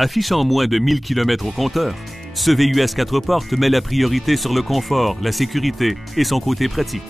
Affichant moins de 1000 km au compteur, ce VUS 4 portes met la priorité sur le confort, la sécurité et son côté pratique.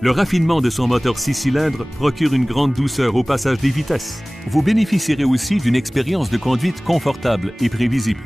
Le raffinement de son moteur 6 cylindres procure une grande douceur au passage des vitesses. Vous bénéficierez aussi d'une expérience de conduite confortable et prévisible.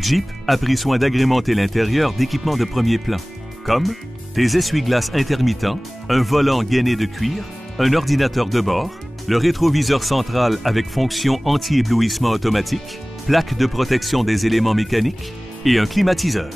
Jeep a pris soin d'agrémenter l'intérieur d'équipements de premier plan, comme des essuie-glaces intermittents, un volant gainé de cuir, un ordinateur de bord, le rétroviseur central avec fonction anti-éblouissement automatique, plaque de protection des éléments mécaniques et un climatiseur.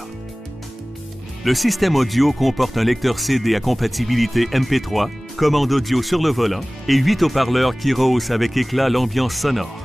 Le système audio comporte un lecteur CD à compatibilité MP3, commande audio sur le volant et 8 haut-parleurs qui rehaussent avec éclat l'ambiance sonore.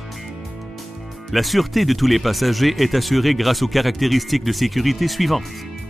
La sûreté de tous les passagers est assurée grâce aux caractéristiques de sécurité suivantes.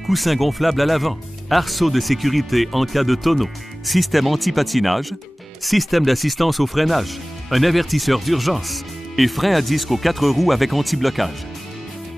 Coussin gonflable à l'avant, arceau de sécurité en cas de tonneau, système anti-patinage, système d'assistance au freinage, un avertisseur d'urgence et frein à disque aux quatre roues avec anti-blocage.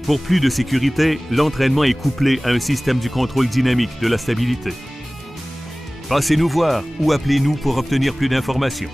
Pour plus de sécurité, l'entraînement est couplé à un système du contrôle dynamique de la stabilité. Passez nous voir ou appelez-nous pour obtenir plus d'informations.